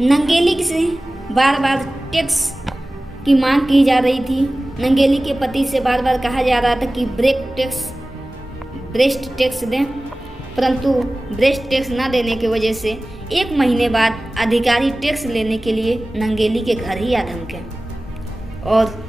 नंगेली से बार बार टैक्स की मांग की जा रही थी। नंगेली के पति से बार बार कहा जा रहा था कि ब्रेक टैक्स, ब्रेस्ट टैक्स दें, परंतु ब्रेस्ट टैक्स ना देने की वजह से एक महीने बाद अधिकारी टैक्स लेने के लिए नंगेली के घर ही आ धमके। और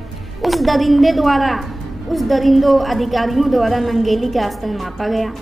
उस दरिंदे द्वारा, उस दरिंदों अधिकारियों द्वारा नंगेली का स्तन मापा गया।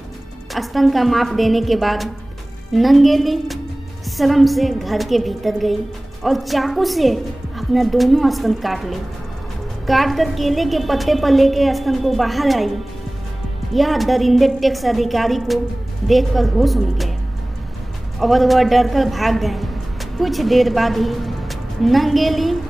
स्तन का माप देने के बाद नंगेली शर्म से घर के भीतर गई और चाकू से अपना दोनों स्तन काट ली। काट कर केले के पत्ते पर लेके स्तन को बाहर आई। यह दरिंदे टैक्स अधिकारी को देखकर होश उड़ गया। और वह डर कर भाग गए। कुछ देर बाद ही नंगेली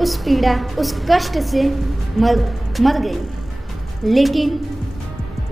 उस पीड़ा, उस कष्ट से मर मर गई। लेकिन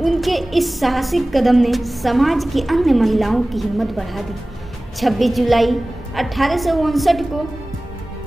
उनके इस साहसिक कदम ने समाज की अन्य महिलाओं की हिम्मत बढ़ा दी। 26 जुलाई अठारह को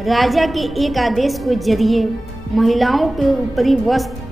राजा के एक आदेश के ज़रिए महिलाओं के ऊपरी वस्त्र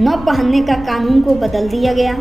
न पहनने का कानून को बदल दिया गया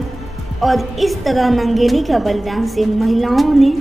और इस तरह नंगेली का बलिदान से महिलाओं ने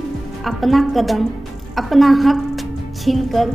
अपना कदम, अपना हक छीनकर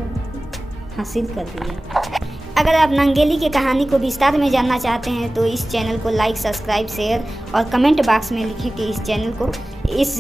हासिल कर लिया। अगर आप नंगेली की कहानी को विस्तार में जानना चाहते हैं तो इस चैनल को लाइक, सब्सक्राइब, शेयर और कमेंट बॉक्स में लिखें कि इस चैनल को इस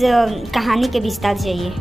कहानी के विस्तार चाहिए